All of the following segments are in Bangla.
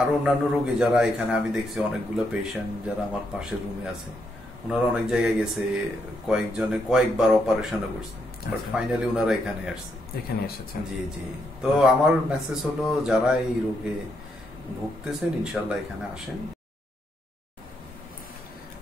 আরও অন্যান্য রোগী যারা এখানে আমি দেখছি অনেকগুলো পেশেন্ট যারা আমার পাশের রুমে আছে ওনারা অনেক জায়গায় গেছে কয়েকজনে কয়েকবার অপারেশনও করছে বাট আচ্ছা। ফাইনালি ওনারা এখানে আসছে। এখানে এসেছেন। জি জি। তো আমার মেসেজ হলো যারা এই রোগে ভুগতেছেন ইনশাল্লাহ এখানে আসেন।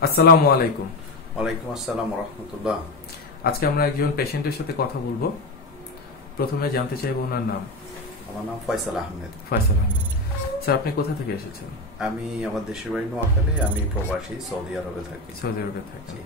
আসসালামু আলাইকুম। ওয়ালাইকুম আসসালাম রহমতুল্লাহ আজকে আমরা একজন পেশেন্টের সাথে কথা বলব। প্রথমে জানতে চাইব ওনার নাম। আমার নাম ফয়সাল আহমেদ। ফয়সাল আহমেদ। স্যার আপনি কোথা থেকে এসেছেন? আমি আমার দেশের বাড়ি নোয়াখালী আমি প্রবাসী সৌদি আরবে থাকি। সৌদি আরবে থাকেন। জি।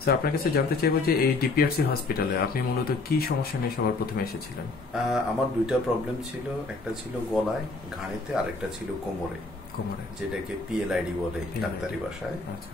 স্যার আপনার কাছে জানতে চাইব যে এই ডিপিআরসি হসপিটালে আপনি মূলত কি সমস্যা নিয়ে সবার প্রথমে এসেছিলেন? আমার দুইটা প্রবলেম ছিল। একটা ছিল গলায় ঘাড়েতে আর একটা ছিল কোমরে। কোমরে। যেটাকে পিএলআইডি বলে ডাক্তারি ভাষায়। আচ্ছা।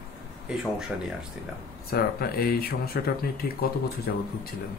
এই সমস্যা নিয়ে আসছিলাম। স্যার আপনার এই সমস্যাটা আপনি ঠিক কত বছর যাবত ভুগছিলেন?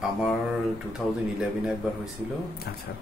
আমার টু থাউজেন্ড ইলেভেনে একবার হয়েছিল। আচ্ছা।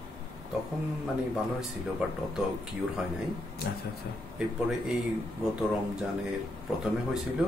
তখন মানে ভালো হয়েছিল বাট অত কিউর হয় নাই। আচ্ছা আচ্ছা। এরপরে এই গত রমজানের প্রথমে হয়েছিল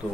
তো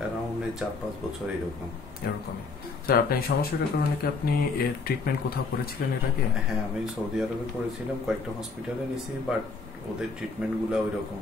অ্যারাউন্ড চার পাঁচ বছর এরকম। এরকমই। স্যার আপনার এই সমস্যাটার কারণে কি আপনি এর ট্রিটমেন্ট কোথাও করেছিলেন এর আগে? হ্যাঁ আমি সৌদি আরবে করেছিলাম কয়েকটা হসপিটালে নিছি বাট ওদের ট্রিটমেন্টগুলো ওই রকম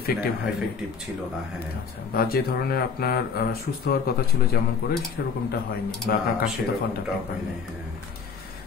এফেক্টিভ এফেক্টিভ ছিল না হ্যাঁ। আচ্ছা বা যে ধরনের আপনার সুস্থ হওয়ার কথা ছিল যেমন করে সেরকমটা হয়নি বা আপনার কাঙ্ক্ষিত ফলটা হয়নি, হ্যাঁ।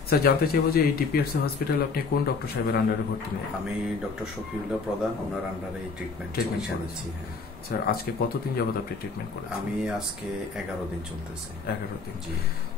স্যার জানতে চাইব যে এই টিপিএফসি হসপিটাল আপনি কোন ডক্টর সাহেবের আন্ডারে ভর্তি নেন আমি ডক্টর শফিউল্লাহ প্রধান ওনার আন্ডারে এই ট্রিটমেন্ট ট্রিটমেন্ট করেছি। হ্যাঁ স্যার আজকে কতদিন যাবত আপনি ট্রিটমেন্ট করেছেন? আমি আজকে এগারো দিন চলতেছে। এগারো দিন। জি।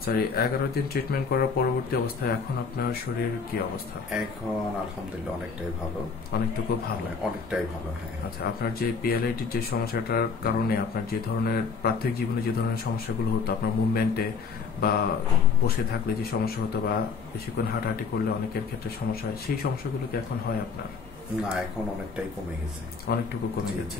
স্যার এগারো দিন ট্রিটমেন্ট করার পরবর্তী অবস্থায় এখন আপনার শরীর কি অবস্থা? এখন আলহামদুলিল্লাহ অনেকটাই ভালো। অনেকটুকু ভালো? অনেকটাই ভালো হ্যাঁ। আচ্ছা আপনার যে পিএলআইটির যে সমস্যাটার কারণে আপনার যে ধরনের প্রাথমিক জীবনে যে ধরনের সমস্যাগুলো হতো আপনার মুভমেন্টে বা বসে থাকলে যে সমস্যা হতো বা বেশিক্ষণ হাঁটাহাঁটি করলে অনেকের ক্ষেত্রে সমস্যা হয় সেই সমস্যাগুলো কি এখন হয় আপনার? না এখন অনেকটাই কমে গেছে। অনেকটুকু কমে গেছে।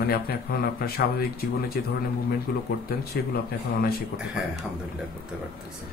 মানে আপনি এখন আপনার স্বাভাবিক জীবনে যে ধরনের মুভমেন্টগুলো করতেন সেগুলো আপনি এখন অনায়াসে করতে হ্যাঁ আলহামদুলিল্লাহ করতে পারতেছি।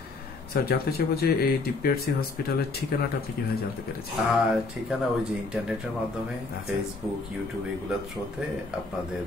স্যার জানতে চাইব যে এই ডিপিআরসি হসপিটালের ঠিকানাটা আপনি কীভাবে জানতে পেরেছেন? ঠিকানা ওই যে ইন্টারনেটের মাধ্যমে আচ্ছা। ফেসবুক ইউটিউব এগুলোর থ্রুতে আপনাদের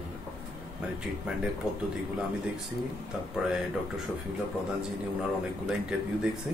মানে ট্রিটমেন্টের পদ্ধতিগুলো আমি দেখছি। তারপরে ডক্টর শফিউল্লাহ প্রধান যিনি ওনার অনেকগুলো ইন্টারভিউ দেখছি।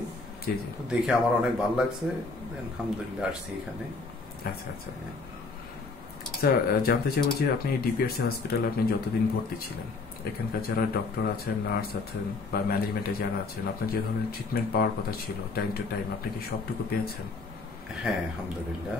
দেখে আমার অনেক ভালো লাগছে। আলহামদুলিল্লাহ আসছি এখানে। আচ্ছা আচ্ছা। স্যার জানতে চাইব যে আপনি ডিপিআরসি হসপিটালে আপনি যতদিন ভর্তি ছিলেন এখানকার যারা ডক্টর আছেন নার্স আছেন বা ম্যানেজমেন্টে যারা আছেন আপনার যে ধরনের ট্রিটমেন্ট পাওয়ার কথা ছিল টাইম টু টাইম আপনি কি সবটুকু পেয়েছেন? হ্যাঁ আলহামদুলিল্লাহ।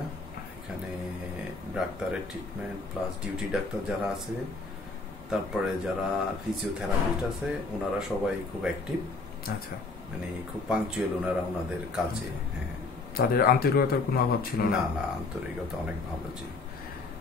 এখানে ডাক্তারের ট্রিটমেন্ট প্লাস ডিউটি ডাক্তার যারা আছে তারপরে যারা ফিজিওথেরাপিস্ট আছে ওনারা সবাই খুব অ্যাক্টিভ আচ্ছা। মানে খুব পাংচুয়াল ওনারা ওনাদের কাজে হ্যাঁ। তাদের আন্তরিকতার কোনো অভাব ছিল না? না আন্তরিকতা অনেক ভালো জি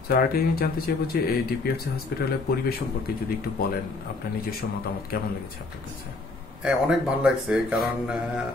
স্যার আরেকটা জিনিস জানতে চাইব যে এই ডিপিআরসি হসপিটালের পরিবেশ সম্পর্কে যদি একটু বলেন আপনার নিজস্ব মতামত কেমন লেগেছে আপনার কাছে? হ্যাঁ, অনেক ভালো লাগছে কারণ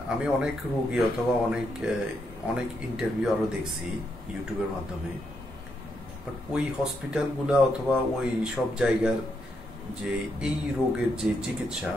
আমি অনেক রোগী অথবা অনেক অনেক ইন্টারভিউ আরও দেখছি ইউটিউবের মাধ্যমে। বাট ওই হসপিটালগুলা অথবা ওই সব জায়গার যে এই রোগের যে চিকিৎসা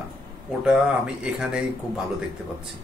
ওটা আমি এখানেই খুব ভালো দেখতে পাচ্ছি।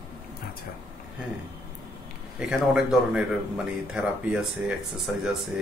আচ্ছা। হ্যাঁ। এখানে অনেক ধরনের মানে থেরাপি আছে এক্সারসাইজ আছে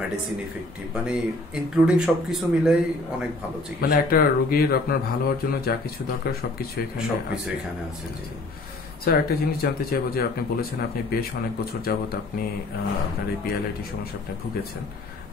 মেডিসিন ইফেক্টিভ মানে ইনক্লুডিং সবকিছু মিলাই অনেক ভালো চিকিৎসা। মানে একটা রোগীর আপনার ভালো হওয়ার জন্য যা কিছু দরকার সবকিছু এখানে সবকিছু এখানে আছে জি। স্যার একটা জিনিস জানতে চাইব যে আপনি বলেছেন আপনি বেশ অনেক বছর যাবত আপনি আপনার এই পিএলআইটি সমস্যা আপনি ভুগেছেন।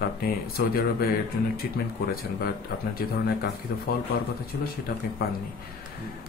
আপনি সৌদি আরবে এর জন্য ট্রিটমেন্ট করেছেন বাট আপনার যে ধরনের কাঙ্ক্ষিত ফল পাওয়ার কথা ছিল সেটা আপনি পাননি।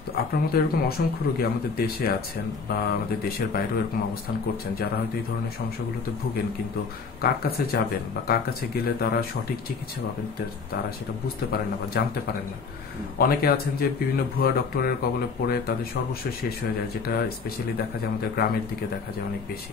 তো আপনার মতো এরকম অসংখ্য রোগী আমাদের দেশে আছেন বা আমাদের দেশের বাইরেও এরকম অবস্থান করছেন যারা হয়তো এই ধরনের সমস্যাগুলোতে ভুগেন কিন্তু কার কাছে যাবেন বা কার কাছে গেলে তারা সঠিক চিকিৎসা পাবেন তারা সেটা বুঝতে পারেন না বা জানতে পারেন না। অনেকে আছেন যে বিভিন্ন ভুয়া ডক্টরের কবলে পড়ে তাদের সর্বস্ব শেষ হয়ে যায় যেটা স্পেশালি দেখা যায় আমাদের গ্রামের দিকে দেখা যায় অনেক বেশি।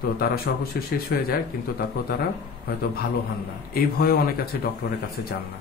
তো তারা সর্বস্ব শেষ হয়ে যায় কিন্তু তারপর তারা হয়তো ভালো হন না। এই ভয়ে অনেক আছে ডক্টরের কাছে যান না।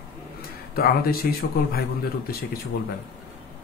তো আমাদের সেই সকল ভাই বোনদের উদ্দেশ্যে কিছু বলবেন?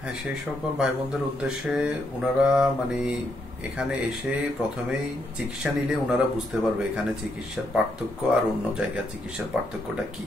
হ্যাঁ সেই সকল ভাই বোনদের উদ্দেশ্যে ওনারা মানে এখানে এসে প্রথমেই চিকিৎসা নিলে ওনারা বুঝতে পারবে এখানে চিকিৎসার পার্থক্য আর অন্য জায়গার চিকিৎসার পার্থক্যটা কি।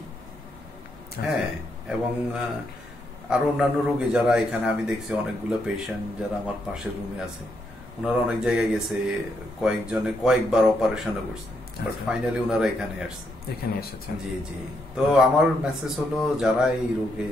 হ্যাঁ এবং আরও অন্যান্য রোগী যারা এখানে আমি দেখছি অনেকগুলো পেশেন্ট যারা আমার পাশের রুমে আছে ওনারা অনেক জায়গায় গেছে কয়েকজনে কয়েকবার অপারেশনও করছে বাট আচ্ছা। ফাইনালি ওনারা এখানে আসছে। এখানে এসেছেন। জি জি। তো আমার মেসেজ হলো যারা এই রোগে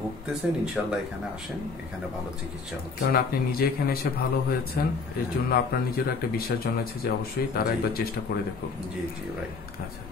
ভুগতেছেন ইনশাল্লাহ এখানে আসেন এখানে ভালো চিকিৎসা হচ্ছে। কারণ আপনি নিজে এখানে এসে ভালো হয়েছেন এর জন্য আপনার নিজেরও একটা বিশ্বাস জন্মেছে যে অবশ্যই তারা। একবার চেষ্টা করে দেখুন জি জি ভাই আচ্ছা।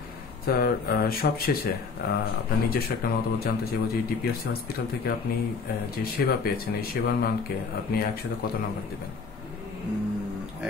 স্যার সবশেষে আপনার নিজস্ব একটা মতামত জানতে চাইব যে ডিপিআরসি হসপিটাল থেকে আপনি যে সেবা পেয়েছেন এই সেবার মানকে আপনি একসাথে কত নাম্বার দেবেন?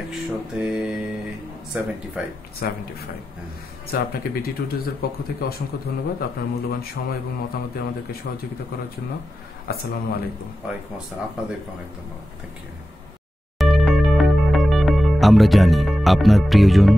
একশোতে seventy five seventy five sir আপনাকে বিটি টুডেজের পক্ষ থেকে অসংখ্য ধন্যবাদ আপনার মূল্যবান সময় এবং মতামত দিয়ে আমাদেরকে সহযোগিতা করার জন্য। আসসালামু আলাইকুম। ওয়ালাইকুম আসসালাম। আপনাদেরকে অনেক ধন্যবাদ। থ্যাংক ইউ আমরা জানি আপনার প্রিয়জন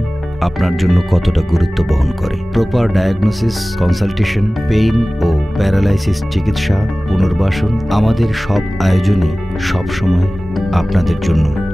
আপনার জন্য কতটা গুরুত্ব বহন করে। প্রপার ডায়াগনোসিস কনসালটেশন পেইন ও প্যারালাইসিস চিকিৎসা পুনর্বাসন আমাদের সব আয়োজনই সবসময় আপনাদের জন্য